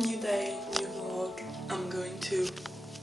New day, new vlog. I'm going to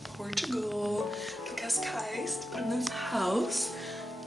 Portugal, the Cascais, to Bruna's house.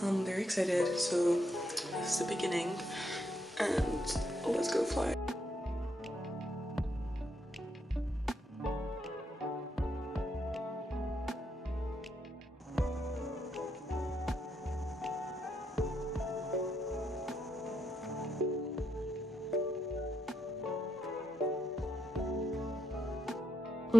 I'm very excited, so this is the beginning. And let's go fly.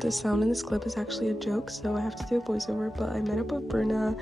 The sound in this clip is actually a joke, so I have to do a voiceover. But I met up with Bruna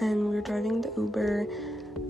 and we were driving the Uber.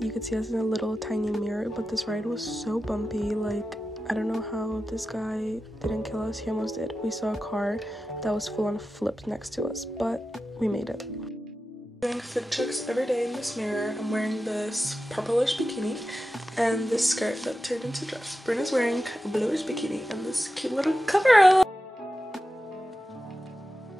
You could see us in a little tiny mirror, but this ride was so bumpy. Like, I don't know how this guy didn't kill us. He almost did. We saw a car that was full on flipped next to us, but we made it. Doing fit checks every day in this mirror. I'm wearing this purplish bikini and this skirt that turned into dress. Bruna's wearing a bluish bikini and this cute little cover up.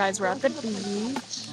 Guys, we're at the beach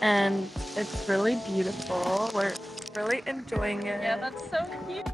and it's really beautiful. We're really enjoying it. Yeah, that's so cute.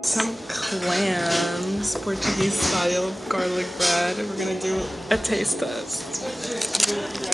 Some clams, Portuguese style garlic bread. We're gonna do a taste test.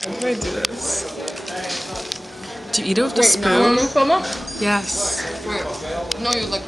How do I do this? Do you eat it with the spoon? Yes. Wait, no, you like.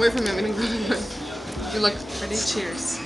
Wait for me, I'm eating garlic. You like. Ready? Cheers.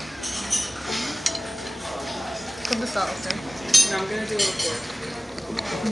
Cut this out, okay? No, I'm gonna do it with fork.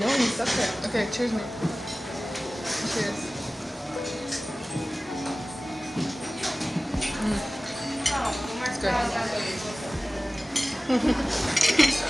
No, you suck it. Okay, cheers, me. Cheers. Mm. It's good.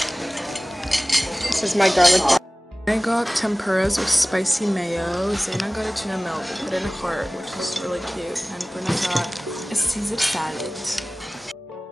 This is my garlic bread. I got tempuras with spicy mayo. Zaina got a tuna melt. We put in a heart, which is really cute. And Bruna got a Caesar salad.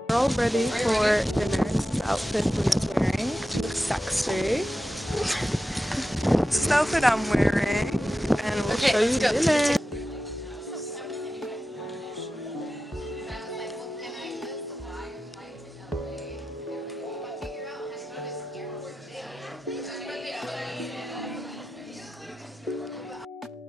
We're all ready for dinner. This is the outfit Bruna's wearing. She looks sexy. this is the outfit I'm wearing. And we'll Okay, show you dinner.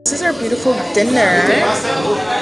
This is our beautiful dinner.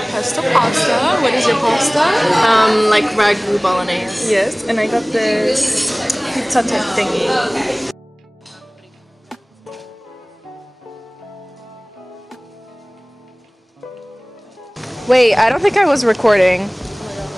Pesto pasta. What is your pasta? Um, like ragu bolognese. Yes, and I got this pizza type thingy. Wait, I don't think I was recording.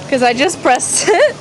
Because I just pressed it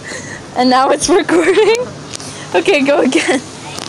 and now it's recording. Okay, go again.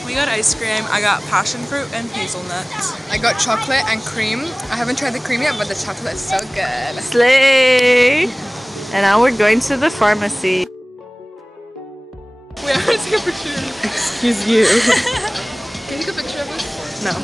We got ice cream. I got passion fruit and hazelnuts. I got chocolate and cream. I haven't tried the cream yet, but the chocolate is so good. Slay! And now we're going to the pharmacy. Excuse you. Can you take a picture of us? no.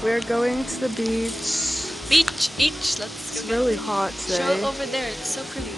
We're going to the beach. Beach, beach. Let's go. It's go. really hot today. Show today. over there. It's so pretty.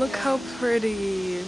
Look how pretty. Wow.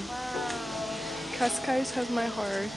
Cascais has my heart.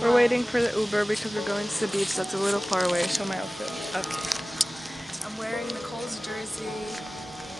We're waiting for the Uber because we're going to the beach that's a little far away. Show my outfit. Okay. I'm wearing Nicole's jersey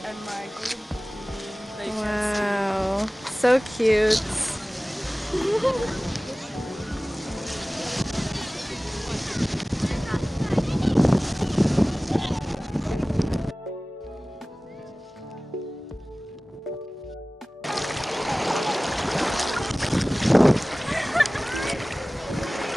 and my gold bikini that you can't see. Wow, so cute.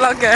Vlogger.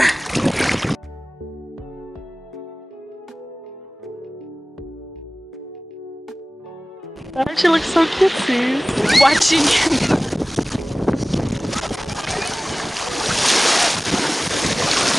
That actually looks so cutesy. Watching him.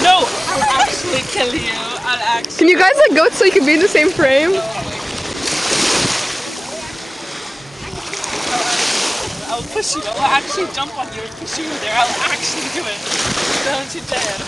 No, I'll actually kill you. I'll actually. Can you guys like go so you can be in the same frame? I'll push you. I'll actually jump on you and push you there. I'll actually do it. Don't you dare.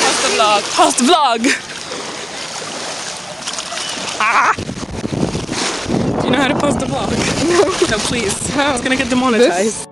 Pause the vlog. Pause the vlog. Ah! Do you know how to post a vlog? No. No, please. It's gonna get demonetized.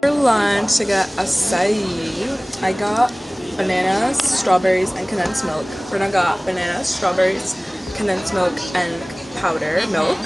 For lunch, I got acai. I got bananas, strawberries, and condensed milk. Brenna got bananas, strawberries, condensed milk, and powder milk.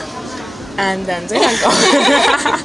And then Zayna got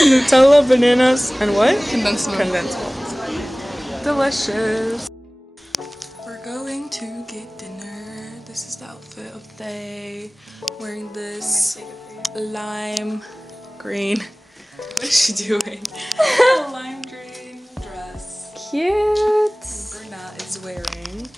Nutella, bananas, and what? Condensed milk. Condensed milk. Delicious. We're going to get dinner. This is the outfit of the day. Wearing this lime green. What is she doing? lime green dress. Cute. Bruna is wearing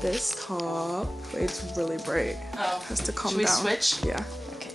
this top. It's really bright. Oh. Has to calm Should we switch? Yeah. Okay.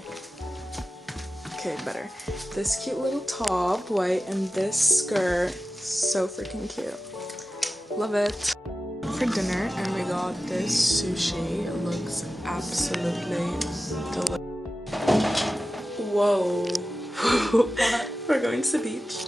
Okay, better. This cute little top, white, and this skirt, so freaking cute. Love it. For dinner, and we got this sushi. It looks absolutely delicious. Whoa. We're going to the beach.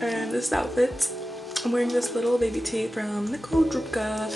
And this outfit, I'm wearing this little baby tee from Nicole Drupka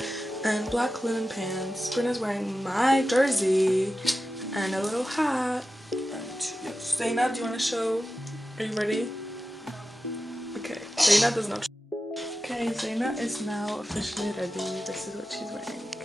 and black linen pants. Brenna's wearing my jersey and a little hat. Zainab, do you want to show? Are you ready? Okay. Zainab does not. Okay, Zainab is now officially ready. This is what she's wearing.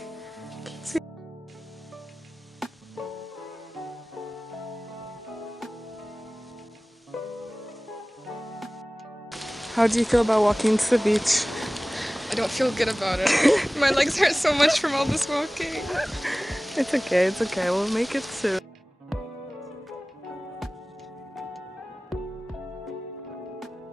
How do you feel about walking to the beach? I don't feel good about it. My legs hurt so much from all this walking. It's okay, it's okay. We'll make it soon.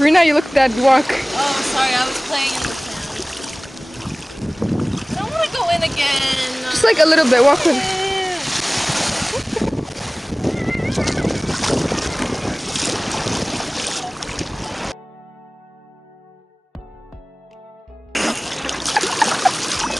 Brina, you look dead. Walk. Oh, sorry, I was playing in the sand. I don't want to go in again. Just like a little bit. Walk with.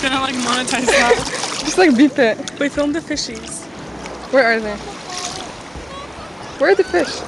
Gonna like monetize that. Just like beep it. Wait, film the fishies. Where are they? Where are the fish?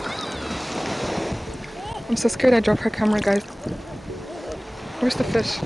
I'm so scared I dropped her camera, guys. Where's the fish?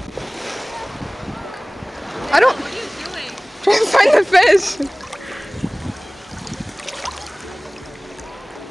I don't. Try to find the fish.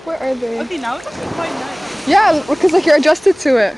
Where are they? Okay, now it's actually quite nice. Yeah, because like you're adjusted to it.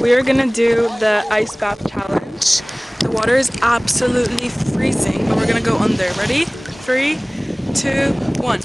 We are gonna do the ice bath challenge. The water is absolutely freezing, but we're gonna go under. Ready? Three, two, one.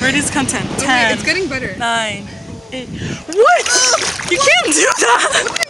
Ready's content. Wait, Ten, it's getting better. nine, eight. What? You can't do that!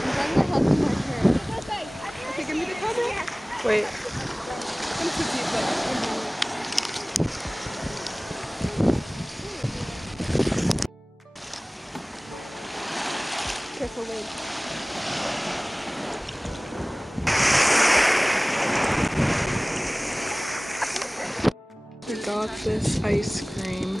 Cream.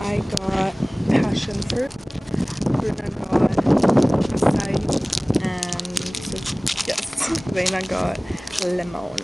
I got passion fruit. Bruna got acai and yes, Reina got lemon.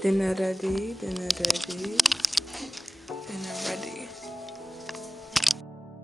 Dinner ready, dinner ready, dinner ready.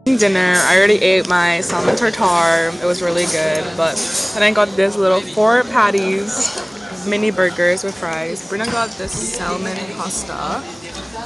Dinner. I already ate my salmon tartare. It was really good, but then I got this little four patties, mini burgers with fries. Bruna got this salmon pasta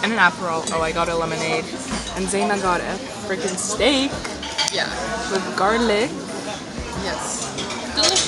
and an aperol. Oh, I got a lemonade, and Zaina got a freaking steak Yeah. with garlic. Yes.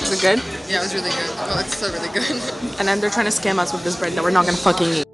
Is it good? Yeah, it was really good. Well, it's still really good. And then they're trying to scam us with this bread that we're not gonna fucking eat.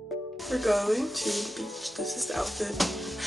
We're going to the beach. This is the outfit.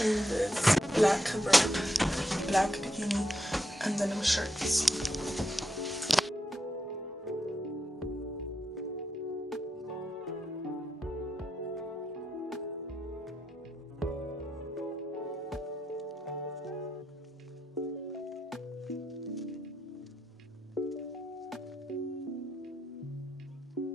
And this black verb, black bikini, and denim shirts.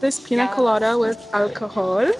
This pina colada with alcohol.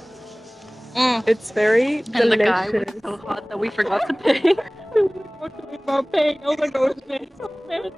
Mm. It's very And the guy was so hot that we forgot to pay. Talking about paying. I was like, oh, it's so bad. It's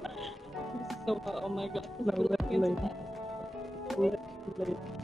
so hot. Oh my god.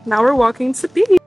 Now we're walking to the beach.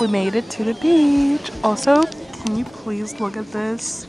We made it to the beach. Also, can you please look at this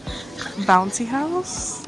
bouncy house?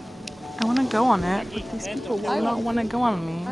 I want to go on it, but these people will not want to go on me.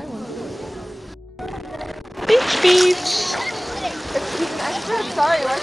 Beach, beach.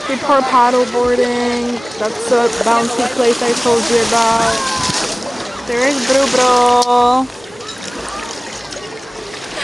We pour paddle boarding. That's the bouncy place I told you about. There is Bru Bro.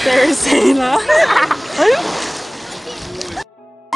There is Zayla.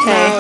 Okay.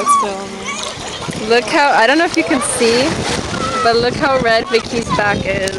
Look how I don't know if you can see, but look how red Vicky's back is.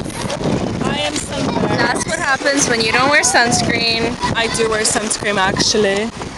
I am sunburned. That's what happens when you don't wear sunscreen. I do wear sunscreen actually.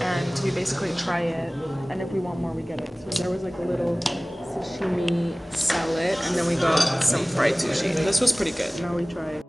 And we basically try it and if we want more we get it. So there was like a little sashimi salad and then we got some fried sushi. This was pretty good. Now we try it.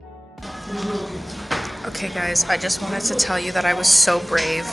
Okay, guys, I just wanted to tell you that I was so brave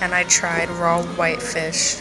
and I tried raw white fish.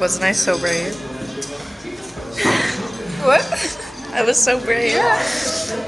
Wasn't I so brave? what? I was so brave.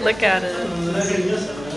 Look at it.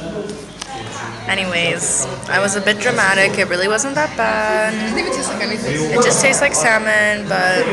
Anyways, I was a bit dramatic. It really wasn't that bad. Doesn't even taste like anything. It just tastes like salmon, but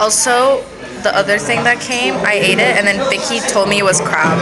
also the other thing that came, I ate it, and then Vicky told me it was crab,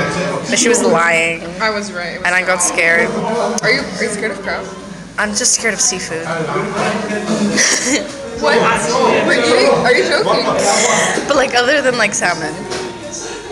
but she was lying, I was right. and I got scared. Are you are you scared of crab? I'm just scared of seafood. What? Wait, wait, are you joking? But like other than like salmon.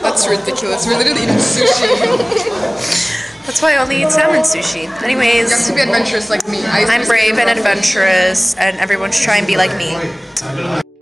That's ridiculous. We're literally eating sushi. That's why I only eat salmon sushi. You have Anyways, to be adventurous like me. I I'm brave and adventurous, and everyone should try and be like me.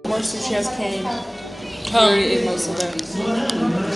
More sushi has came. Come. We already ate most of it.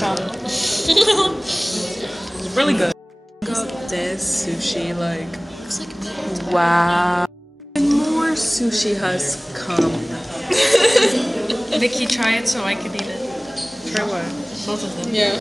Come. it's really good. Look at this sushi, like. Wow. And more sushi has come. Vicky, try it so I can eat it. Try what? Both of them. Yeah.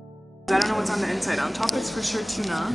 I don't know what's on the inside. On top it's for sure tuna.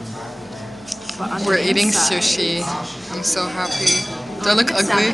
But We're eating inside- sushi. I'm so happy. Do I look ugly?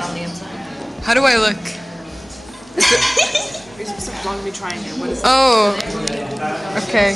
How do I look? You're supposed to vlog me trying it. What is Oh. Okay.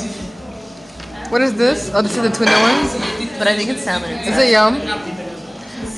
What is this? Oh, this is the tuna ones. But I think it's salmon. Is it yum?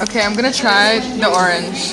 Okay, I'm gonna try the orange.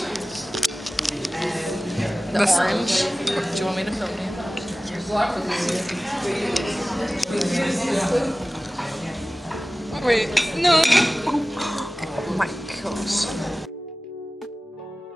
The orange. Do you want me to film you? Wait, no. Oh my gosh.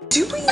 Do we?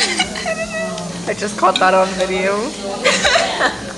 I just caught that on video.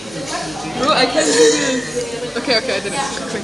Oh, I can't do this. Okay, okay, I did it. Quick.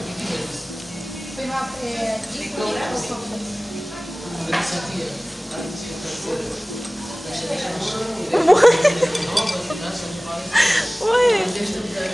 What?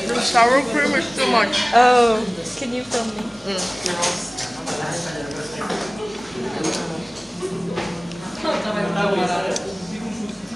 The sour cream is too much. Oh, can you film me?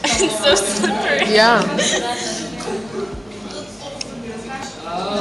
it's mm. so slippery. Yeah.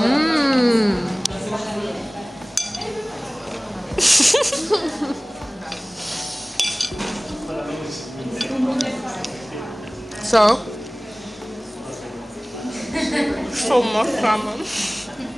Mmm. so, so much salmon?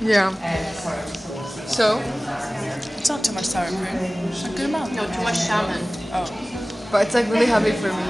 yeah. So, It's not too much sour cream. It's a good amount. No, too much salmon. Oh. but it's like really heavy for me.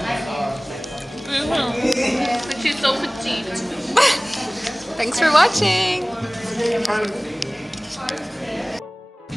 Mhm. But she's so petite. Thanks for watching.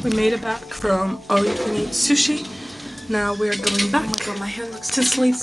We made it back from All You Can Eat Sushi. Now we're going back my hair looks to sleep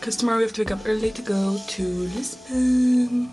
because tomorrow we have to wake up early to go to Lisbon.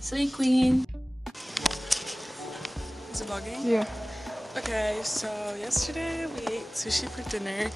Slay queen. Vlogging? Yeah. Okay, so yesterday we ate sushi for dinner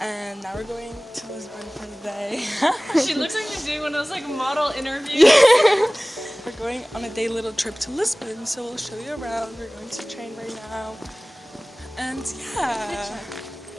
and now we're going to Lisbon for the day. She looks like she's doing one of those like model interviews. we're going on a day little trip to Lisbon, so we'll show you around. We're going to train right now. And yeah.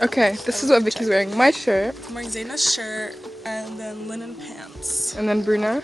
Okay, this is what Vicky's wearing. My shirt, I'm wearing Zaina's shirt and then linen pants. and then Bruna.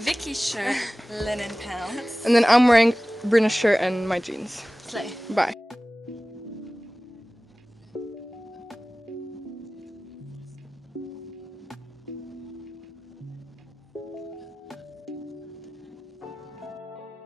Vicky's shirt, linen pants. And then I'm wearing Bruna's shirt and my jeans. Slay. Bye.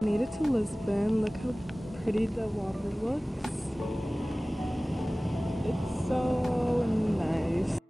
Made it to Lisbon. Look how pretty the water looks. It's so nice.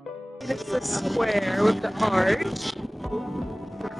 It's a square with the arch.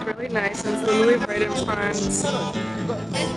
Really nice and it's literally right in front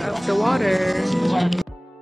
of the water.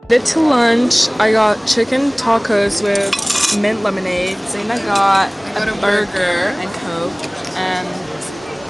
Did to lunch, I got chicken tacos with mint lemonade. Zayna got a burger and coke, and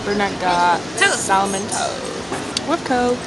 Bernette got salmon toast with coke.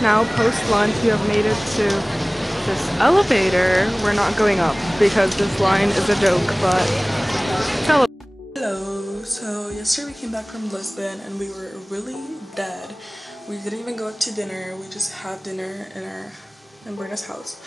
Now post lunch, we have made it to this elevator. We're not going up because this line is a joke, but. Yesterday we came back from Lisbon and we were really dead. We didn't even go out to dinner. We just had dinner in our in Brenna's house.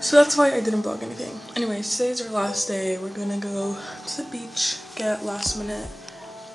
So that's why I didn't vlog anything. Anyways, today's our last day. We're gonna go to the beach, get last minute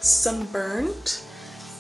sunburned,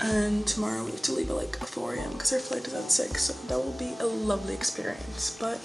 and tomorrow we have to leave at like 4 a.m. because our flight is at 6. So that will be a lovely experience. But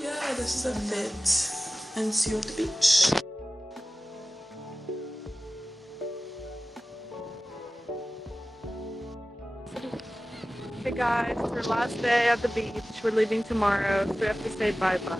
yeah, this is a fit, and see you at the beach. Guys, it's our last day at the beach. We're leaving tomorrow, so we have to say bye bye.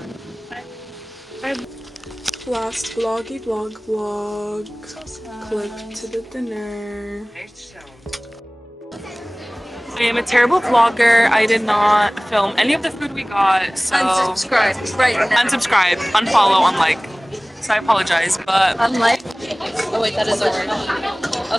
Bye. Last vloggy vlog vlog clip to the dinner. I am a terrible vlogger. I did not film any of the food we got, so Unsubscribe right now. unsubscribe, unfollow, unlike. So I apologize, but Unlike. Oh wait, that is a word.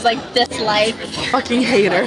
I was like dislike. fucking hater.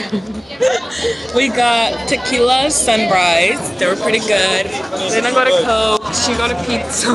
we got tequila sunrise. They were pretty good. Then I got a coke. She got a pizza.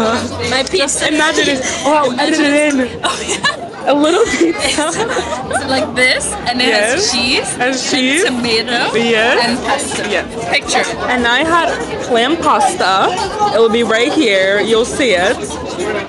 My pizza. Imagine it. Oh, edit it in. Oh yeah A little pizza. like this, and it Yes. has cheese, And cheese. tomato, Yes. and pasta. Yes. Picture. And I had clam pasta. It will be right here. You'll see it.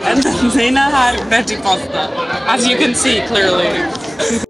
And then Zaina had veggie pasta, as you can see clearly.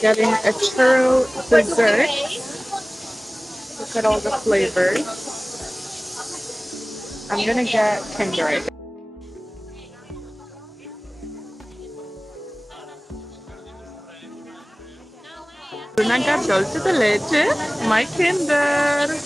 Getting a churro dessert. Look at all the flavors. I'm gonna get Kinder. Bruna got dulce de leche, my Kinder.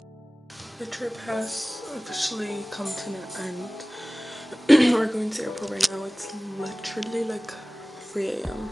The trip has officially come to an end. We're going to airport right now. It's literally like 3 a.m.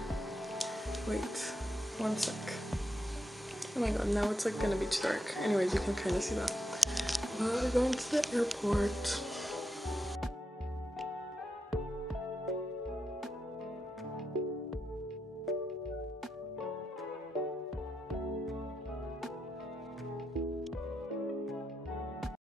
Wait, one sec. Oh my god, now it's like gonna be too dark. Anyways, you can kind of see that. But we're going to the airport.